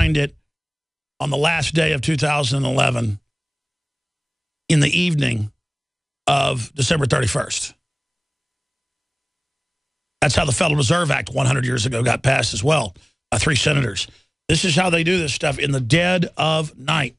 signed it on the last day of 2011 in the evening of December 31st. That's how the Federal Reserve Act 100 years ago got passed as well by three senators. This is how they do this stuff in the dead of night.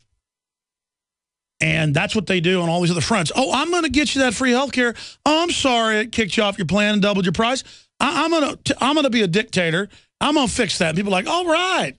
And that's what they do on all these other fronts. Oh, I'm going to get you that free health care. Oh, I'm sorry it kicked you off your plan and doubled your price. I, am going to I'm going to be a dictator. I'm going to fix that. And people are like, all right,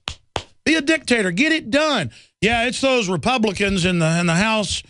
be a dictator. Get it done. Yeah, it's those Republicans in the in the House.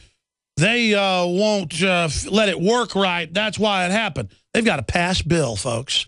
They uh, won't uh, let it work right. That's why it happened. They've got a pass bill, folks,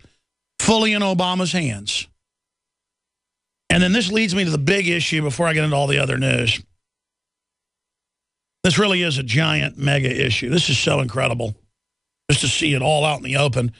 fully in Obama's hands. And then this leads me to the big issue before I get into all the other news. This really is a giant mega issue. This is so incredible just to see it all out in the open.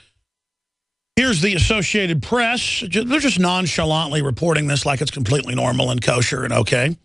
Here's the Associated Press. They're just nonchalantly reporting this like it's completely normal and kosher and okay.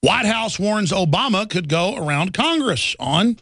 White House warns Obama could go around Congress on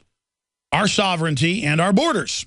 our sovereignty and our borders,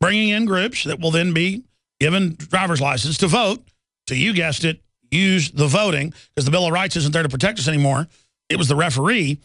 bringing in groups that will then be given driver's license to vote. So you guessed it, use the voting, because the Bill of Rights isn't there to protect us anymore. It was the referee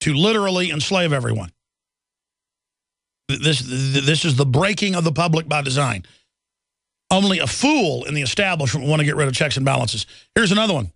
to literally enslave everyone. This, this is the breaking of the public by design. Only a fool in the establishment would want to get rid of checks and balances. Here's another one.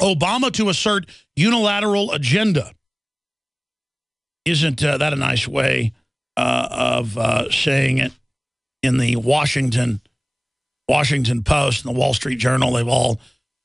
Obama to assert unilateral agenda. Isn't uh, that a nice way uh, of uh, saying it in the Washington Washington Post and the Wall Street Journal? They've all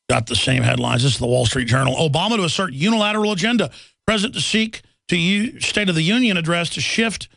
got the same headlines. This is the Wall Street Journal. Obama to assert unilateral agenda. President to seek to use State of the Union address to shift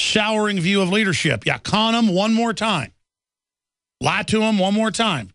showering view of leadership. Yeah, con him one more time. Lie to him one more time.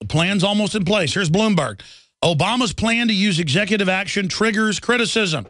The plan's almost in place. Here's Bloomberg. Obama's plan to use executive action triggers criticism.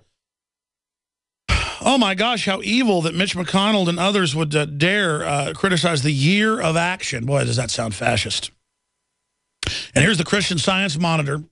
Oh, my gosh, how evil that Mitch McConnell and others would uh, dare uh, criticize the year of action. Boy, does that sound fascist. And here's the Christian Science Monitor.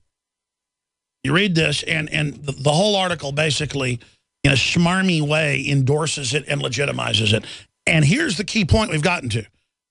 You read this, and, and the, the whole article basically, in a smarmy way, endorses it and legitimizes it. And here's the key point we've gotten to.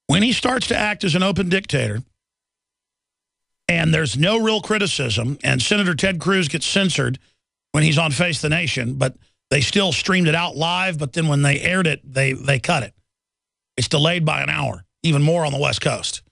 When he starts to act as an open dictator, and there's no real criticism, and Senator Ted Cruz gets censored when he's on Face the Nation, but they still streamed it out live, but then when they aired it, they, they cut it. It's delayed by an hour, even more on the West Coast.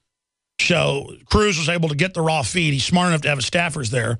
So Cruz was able to get the raw feed. He's smart enough to have his staffers there.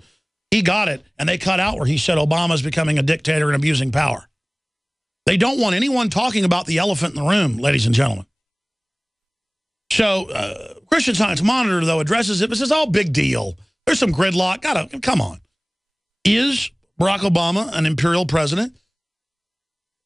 He got it, and they cut out where he said Obama's becoming a dictator and abusing power. They don't want anyone talking about the elephant in the room, ladies and gentlemen. So uh, Christian Science Monitor, though, addresses it, but says, oh, big deal. There's some gridlock. Gotta, come on. Is Barack Obama an imperial president?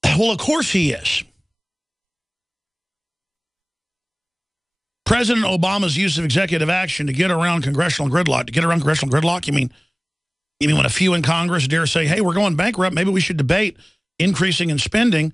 Well, of course he is. President Obama's use of executive action to get around congressional gridlock. To get around congressional gridlock, you mean, you mean when a few in Congress dare say, hey, we're going bankrupt, maybe we should debate increasing in spending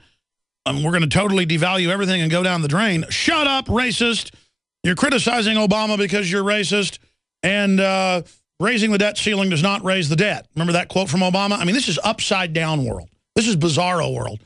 um, we're going to totally devalue everything and go down the drain. Shut up, racist. You're criticizing Obama because you're racist. And uh, raising the debt ceiling does not raise the debt. Remember that quote from Obama? I mean, this is upside down world. This is bizarro world.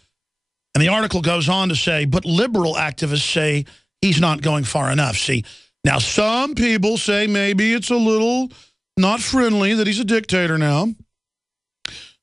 And the article goes on to say, but liberal activists say he's not going far enough. See, now some people say maybe it's a little not friendly that he's a dictator now.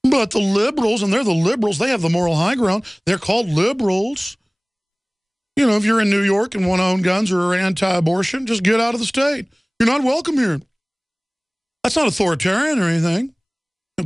But the liberals, and they're the liberals, they have the moral high ground. They're called liberals. You know, if you're in New York and want to own guns or are anti-abortion, just get out of the state. You're not welcome here. That's not authoritarian or anything.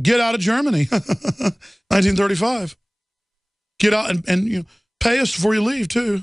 Get out of Germany, 1935. Get out and, and you know, pay us before you leave, too.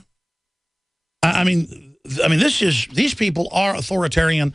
I, I mean, I mean, this is these people are authoritarian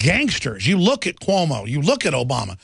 gangsters. You look at Cuomo, you look at Obama.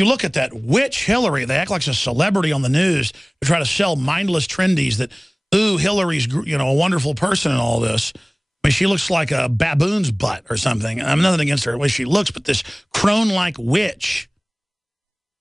You look at that witch Hillary, they act like a celebrity on the news to try to sell mindless trendies that, ooh, Hillary's you know a wonderful person and all this. I mean, she looks like a baboon's butt or something. I'm nothing against her the way she looks, but this crone-like witch.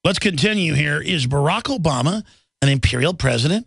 Let's continue here. Is Barack Obama an imperial president?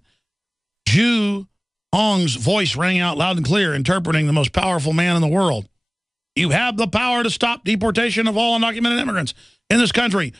Ju Hong's voice rang out loud and clear, interpreting the most powerful man in the world. You have the power to stop deportation of all undocumented immigrants in this country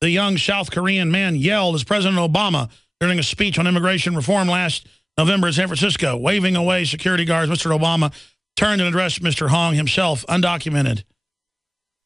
the young South Korean man yelled as President Obama during a speech on immigration reform last November in San Francisco, waving away security guards. Mr. Obama turned and addressed Mr. Hong himself, undocumented.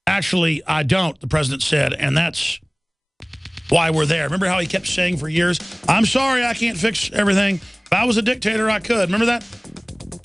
Actually, I don't, the president said, and that's why we're there. Remember how he kept saying for years, I'm sorry I can't fix everything. If I was a dictator, I could. Remember that?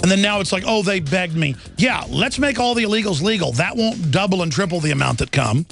And then now it's like, oh, they begged me. Yeah, let's make all the illegals legal. That won't double and triple the amount that come.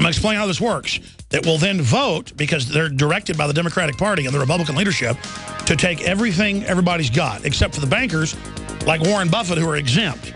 I'm going to explain how this works. That will then vote, because they're directed by the Democratic Party and the Republican leadership, to take everything everybody's got, except for the bankers like Warren Buffett who are exempt.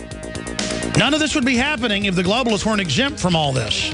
None of this would be happening if the globalists weren't exempt from all this.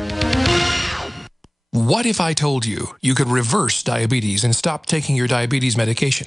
What if I told you you could reverse diabetes and stop taking your diabetes medication?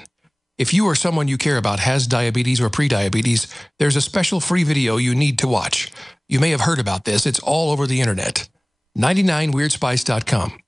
If you or someone you care about has diabetes or prediabetes, there's a special free video you need to watch. You may have heard about this, it's all over the internet. 99weirdspice.com.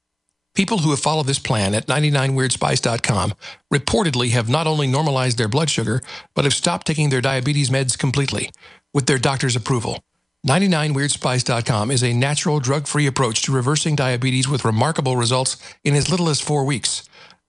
People who have followed this plan at 99weirdspice.com reportedly have not only normalized their blood sugar, but have stopped taking their diabetes meds completely with their doctor's approval. 99weirdspice.com is a natural drug-free approach to reversing diabetes with remarkable results in as little as four weeks.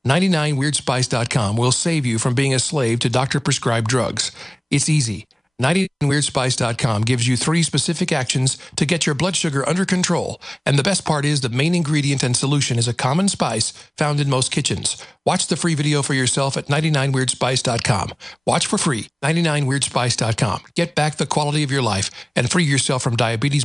99weirdspice.com will save you from being a slave to doctor-prescribed drugs. It's easy. 99weirdspice.com gives you three specific actions to get your blood sugar under control. And the best part is the main ingredient and solution is a common spice found in most kitchens. Watch the free video for yourself at 99weirdspice.com. Watch for free, 99weirdspice.com. Get back the quality of your life and free yourself from diabetes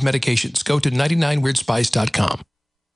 medications. Go to 99weirdspice.com.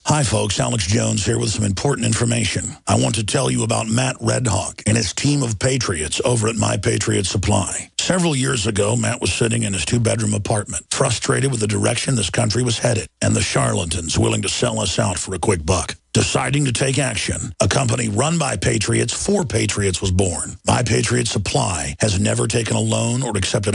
Hi, folks. Alex Jones here with some important information. I want to tell you about Matt Redhawk and his team of patriots over at My Patriot Supply. Several years ago, Matt was sitting in his two-bedroom apartment, frustrated with the direction this country was headed and the charlatans willing to sell us out for a quick buck. Deciding to take action, a company run by patriots for patriots was born. My Patriot Supply has never taken a loan or accepted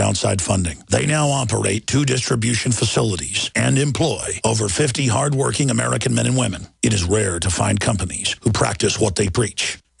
outside funding. They now operate two distribution facilities and employ over 50 hardworking American men and women. It is rare to find companies who practice what they preach.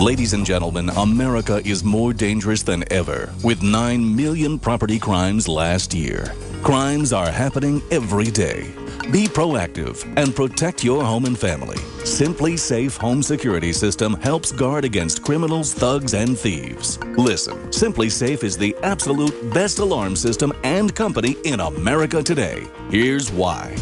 Ladies and gentlemen, America is more dangerous than ever, with 9 million property crimes last year. Crimes are happening every day. Be proactive and protect your home and family. SimpliSafe Home Security System helps guard against criminals, thugs, and thieves. Listen, SimpliSafe is the absolute best alarm system and company in America today. Here's why.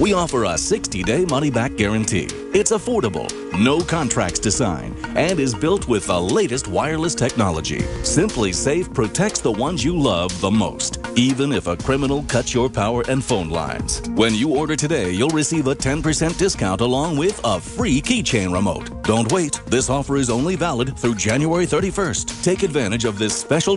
We offer a 60-day money-back guarantee. It's affordable, no contracts to sign, and is built with the latest wireless technology. SimpliSafe protects the ones you love the most, even if a criminal cuts your power and phone lines. When you order today, you'll receive a 10% discount along with a free keychain remote. Don't wait. This offer is only valid through January 31st. Take advantage of this special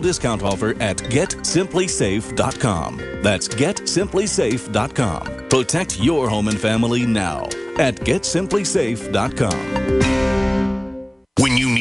discount offer at GetSimpliSafe.com. That's GetSimpliSafe.com. Protect your home and family now at GetSimpliSafe.com.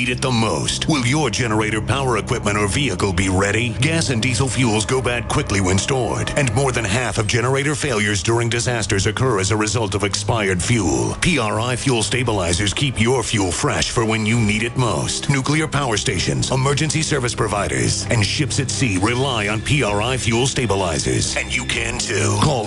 Need it the most, will your generator, power equipment, or vehicle be ready? Gas and diesel fuels go bad quickly when stored, and more than half of generator failures during disasters occur as a result of expired fuel. PRI fuel stabilizers keep your fuel fresh for when you need it most. Nuclear power stations, emergency service providers, and ships at sea rely on PRI fuel stabilizers. And you can too. Call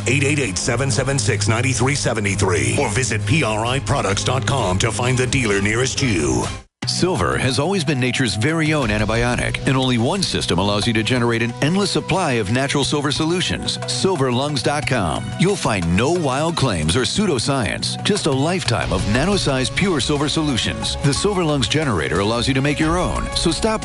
888-776-9373 or visit PRIproducts.com to find the dealer nearest you. Silver has always been nature's very own antibiotic, and only one system allows you to generate an endless supply of natural silver solutions. Silverlungs.com. You'll find no wild claims or pseudoscience, just a lifetime of nano-sized pure silver solutions. The Silver Lungs generator allows you to make your own, so stop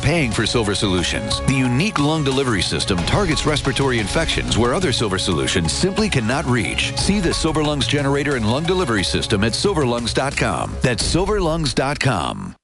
paying for silver solutions. The unique lung delivery system targets respiratory infections where other silver solutions simply cannot reach. See the Silver Lungs generator and lung delivery system at silverlungs.com. That's silverlungs.com.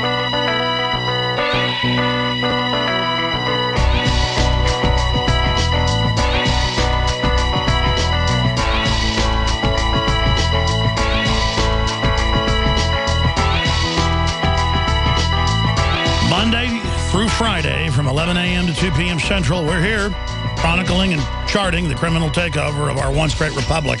Monday, through Friday from 11 a.m. to 2 p.m. Central. We're here chronicling and charting the criminal takeover of our once great republic.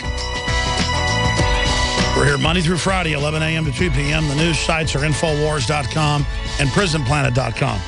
We're here Monday through Friday, 11 a.m. to 2 p.m. The news sites are Infowars.com and PrisonPlanet.com.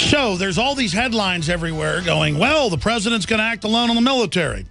So there's all these headlines everywhere going, well, the president's going to act alone on the military.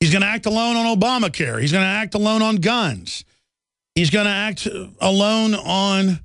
He's going to act alone on Obamacare. He's going to act alone on guns. He's going to act alone on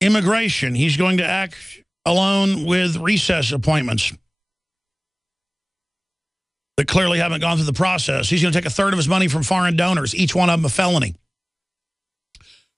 immigration. He's going to act alone with recess appointments that clearly haven't gone through the process. He's going to take a third of his money from foreign donors, each one of them a felony,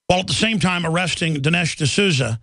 while at the same time arresting Dinesh D'Souza,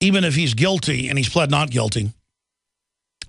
even if he's guilty and he's pled not guilty,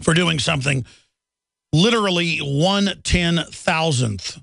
for doing something literally one ten thousandth.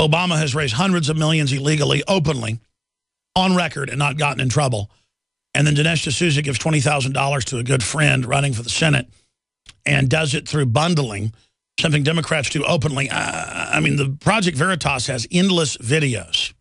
Obama has raised hundreds of millions illegally, openly, on record, and not gotten in trouble. And then Dinesh D'Souza gives $20,000 to a good friend running for the Senate and does it through bundling, something Democrats do openly. I mean, the Project Veritas has endless videos.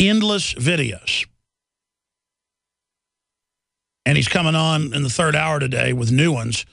Endless videos. And he's coming on in the third hour today with new ones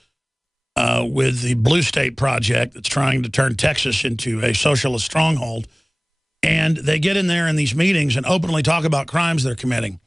uh, with the Blue State Project that's trying to turn Texas into a socialist stronghold. And they get in there in these meetings and openly talk about crimes they're committing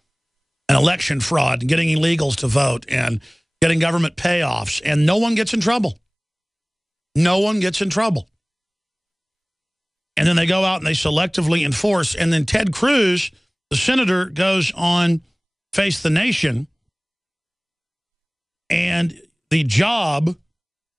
and election fraud and getting illegals to vote and getting government payoffs. And no one gets in trouble. No one gets in trouble. And then they go out and they selectively enforce. And then Ted Cruz, the senator, goes on Face the Nation. And the job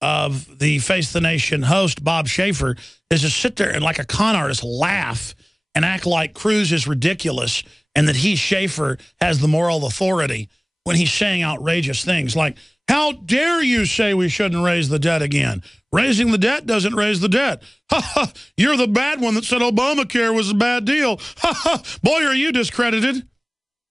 of the Face the Nation host, Bob Schieffer, is to sit there and like a con artist laugh and act like Cruz is ridiculous and that he, Schaefer, has the moral authority when he's saying outrageous things like, how dare you say we shouldn't raise the debt again? Raising the debt doesn't raise the debt. Ha ha, you're the bad one that said Obamacare was a bad deal. Ha ha, boy, are you discredited.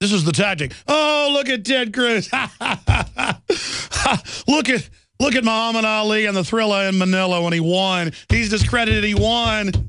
This is the tactic. Oh, look at Ted Cruz. Look at Look at Muhammad Ali and the Thrilla in Manila when he won. He's discredited. He won. It'd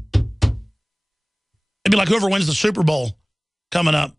be like whoever wins the Super Bowl coming up.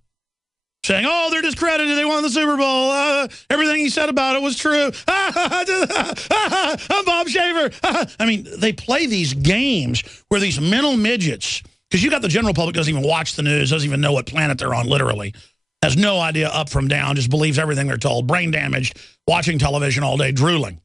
Saying, oh, they're discredited. They won the Super Bowl. Uh, everything he said about it was true. I'm Bob Shaver. I mean, they play these games where these mental midgets, because you got the general public doesn't even watch the news, doesn't even know what planet they're on, literally has no idea up from down, just believes everything they're told, brain damaged, watching television all day, drooling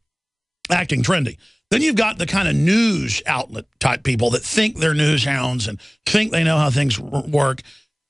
acting trendy. Then you've got the kind of news outlet type people that think they're news hounds and think they know how things work.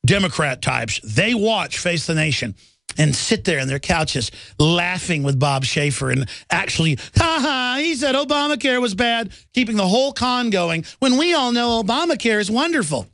Democrat types, they watch Face the Nation and sit there in their couches laughing with Bob Schieffer and actually, ha ha, he said Obamacare was bad, keeping the whole con going when we all know Obamacare is wonderful.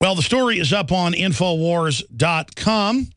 Well, the story is up on Infowars.com.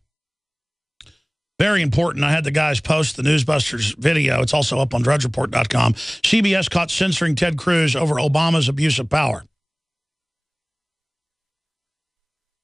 Very important. I had the guys post the Newsbusters video. It's also up on DrudgeReport.com. CBS caught censoring Ted Cruz over Obama's abuse of power.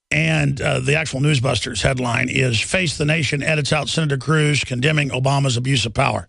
And uh, the actual Newsbusters headline is Face the Nation edits out Senator Cruz condemning Obama's abuse of power.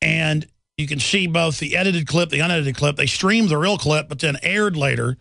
And you can see both the edited clip, the unedited clip. They streamed the real clip, but then aired later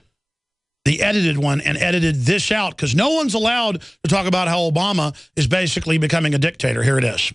the edited one and edited this out because no one's allowed to talk about how Obama is basically becoming a dictator. Here it is.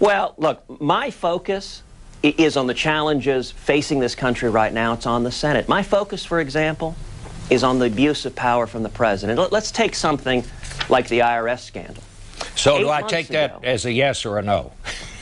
Well, look, my focus is on the challenges facing this country right now. It's on the Senate. My focus, for example, is on the abuse of power from the president. Let's take something like the IRS scandal. So Eight do I take that as a yes or a no?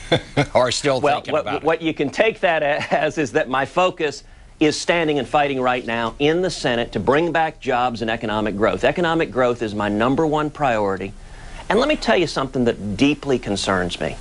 or still well, thinking what, about what you can take that as is that my focus is standing and fighting right now in the Senate to bring back jobs and economic growth. Economic growth is my number one priority. And let me tell you something that deeply concerns me.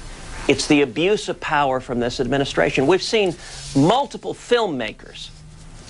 It's the abuse of power from this administration. We've seen multiple filmmakers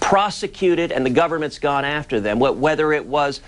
prosecuted and the government's gone after them, whether it was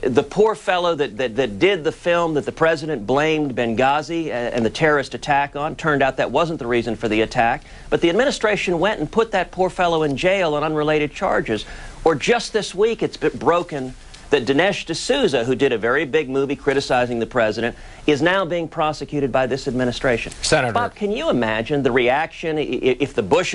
the poor fellow that, that, that, did the film that the president blamed Benghazi and the terrorist attack on. Turned out that wasn't the reason for the attack. But the administration went and put that poor fellow in jail on unrelated charges. Or just this week, it's been broken that Dinesh D'Souza, who did a very big movie criticizing the president, is now being prosecuted by this administration. Senator. Bob, can you imagine the reaction if the Bush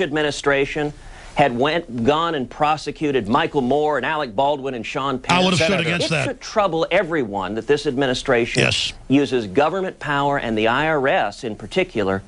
administration had went gone and prosecuted Michael Moore and Alec Baldwin and Sean Penn. I would have stood against it that. should trouble everyone that this administration Yes. uses government power and the IRS in particular